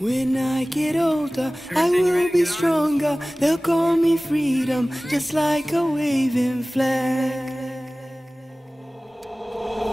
When I get older, I will be stronger. They'll call me freedom, just like a waving flag.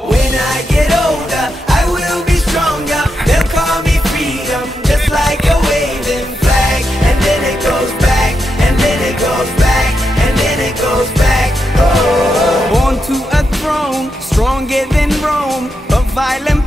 When I get older, I will be stronger. They'll call me freedom, just like a waving flag. And then it goes back, and then it goes back, and then it goes back. Oh. Born to a throne, stronger than Rome, a violent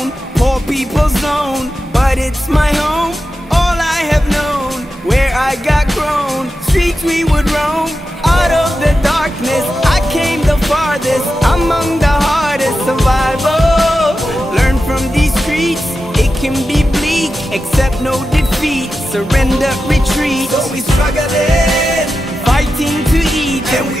people's zone. But it's my home, all I have known, where I got grown. Streets we would roam, out of the darkness. I came the farthest, among the hardest survival. Learn from these streets, it can be bleak, accept no defeat, surrender, retreat. So we struggling, Fighting to eat, and we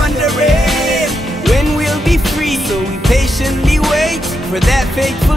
wondering. when we'll be free. So we patiently wait for that fateful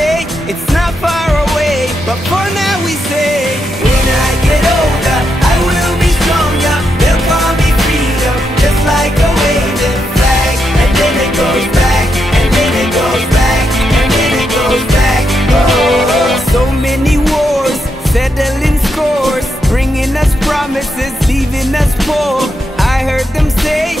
It's not far away, but for now we say, When I get older, I will be stronger. They'll call me freedom, just like a waving flag. And then it goes back, and then it goes back, and then it goes back. Oh, so many wars, settling scores, bringing us promises, leaving us poor. I heard them say,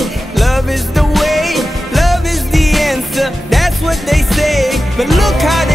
love is the way, love is the answer. That's what they say, but look how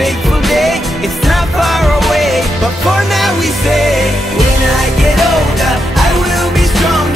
fateful day. It's not far away, but for now we say, When I get older, I will be stronger.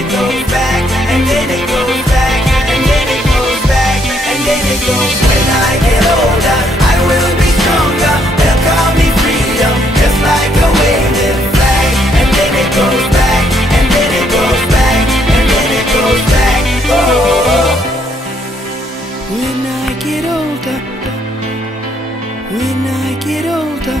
When I get older,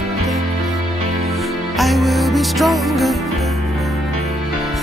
I will be stronger.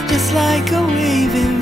Just like a waving